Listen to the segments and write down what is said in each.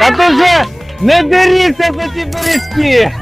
Та то вже не деріться за ці пиріжки.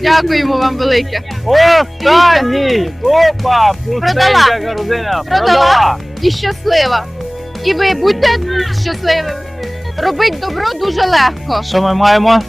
Дякуємо вам велике. Останній! Опа! Пустенька Продала. Продала. І щаслива. І ви будьте щасливими. Робить добро дуже легко. Що ми маємо?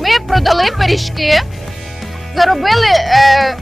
Ми продали пиріжки, заробили е,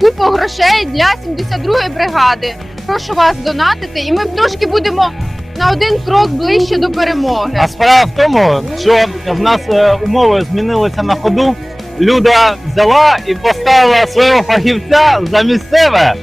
купу грошей для 72-ї бригади. Прошу вас донатити, і ми трошки будемо на один крок ближче до перемоги. А справа в тому, що в нас е, умови змінилися на ходу. Люда взяла і поставила свого фахівця замість себе.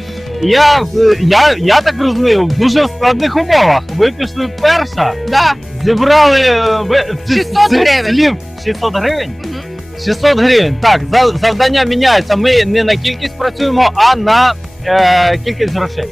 Я, я, я так розумію, в дуже складних умовах. Ви пішли перша, Да. зібрали е, ви, 600 ці- гривень. слів 600 гривень. Мгм. 600 гривень. Так, завдання міняється. Ми не на кількість працюємо, а на е, кількість грошей.